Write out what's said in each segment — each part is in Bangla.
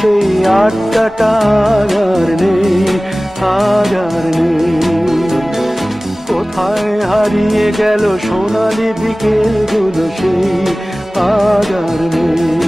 সেই আটটা আর নেই, আজ আর নেই। কোথায় হারিয়ে গেল সোনালি বিকেলগুলো সেই, আজ আর নেই।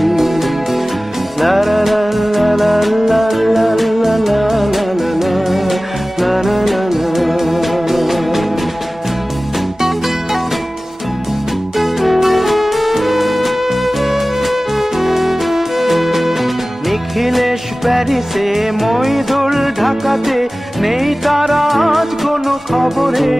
নিখিলেশ প্যারিসে, মইদুল ঢাকাতে নেই তারা আজ কোনো খবরে।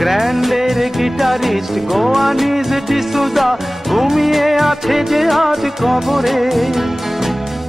গ্র্যান্ডের গিটারিস্ট গোয়ানিজ ডিসুদা ঘুমিয়ে আছে যে আজ কবরে।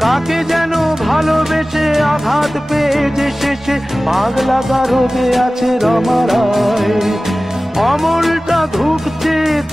কাকে যেন ভালোবেসে আঘাত পেয়ে যে শেষে পাগলা গারদে আছে রমারায়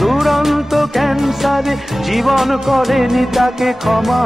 দুরন্ত ক্যান্সারে জীবন করেনি তাকে ক্ষমা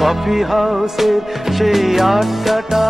কফি হাউসের সেই আড্ডাটা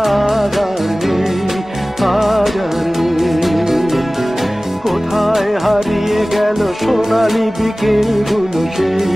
কোথায় হারিয়ে গেল সোনালি বিকেলগুলো সেই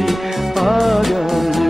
আজানি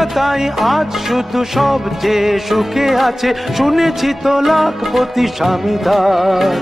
সুজাতাই আজ শুধু সব যে সুখে আছে, শুনেছি তো লাখপতি স্বামীদার।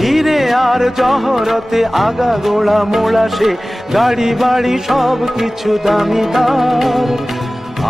হিরে আর জহরতে আগা গোড়া মোড়া সে গাড়ি বাড়ি সব কিছু দামি তার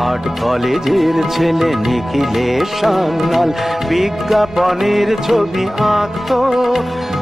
আর্ট কলেজের ছেলে নিখিলে সান্নাল বিজ্ঞাপনের ছবি আঁকতো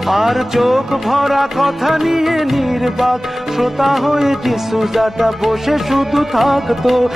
আর চোখ ভরা কথা নিয়ে নির্বাক, শ্রোতা হয়ে ডিসুজাটা বসে শুধু থাকতো।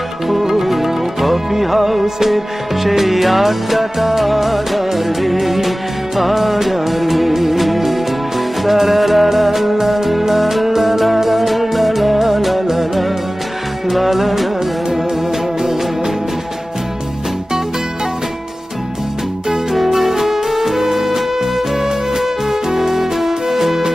কফি হাউসের সেই আড্ডাটা আর আর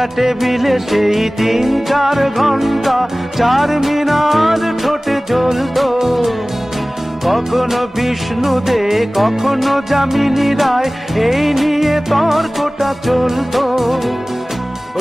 একটা টেবিলে সেই তিন চার ঘণ্টা, চার মিনার ঠোঁটে জ্বলতো। কখনো বিষ্ণু দে কখনো যামিনী রায়, এই নিয়ে তর্কটা চলতো।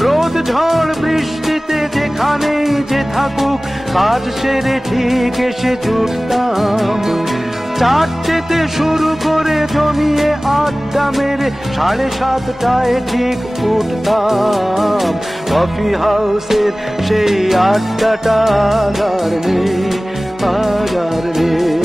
রোদ, ঝড়, বৃষ্টিতে যেখানেই যে থাকুক, কাজ সেরে ঠিক এসে জুটতাম চারটেতে শুরু করে জমিয়ে আড্ডা মেরে সাড়ে সাতটায় ঠিক উঠতাম। কফি হাউসের সেই আড্ডাটা আর নেই আর নেই।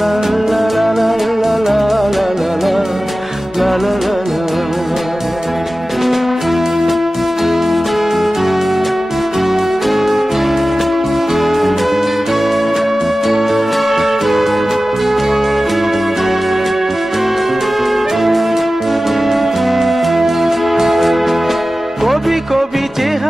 লা।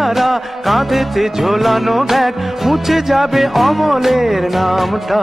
চেহারা কাঁধেতে ঝোলানো ব্যাগ, মুছে যাবে অমলের নামটা।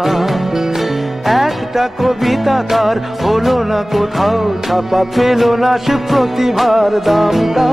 একটা কবিতা তার হলো না কোথাও, ছাপা পেল না সে প্রতিভার দামটা।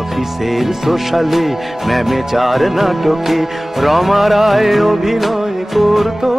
অফিসের সোশ্যালে ম্যামে চার নাটকে রমারায় অভিনয় করতো।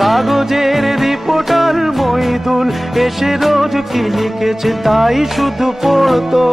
কাগজের রিপোর্টার মইদুল এসে রোজ কি লিখেছে তাই শুধু পড়তো।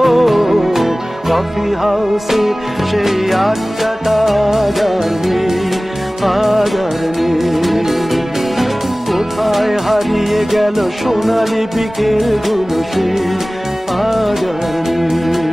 কফি হাউসে সেই আড্ডাটা কোথায় হারিয়ে গেল সোনালি বিকেলগুলো সেই আজারনি